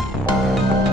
Música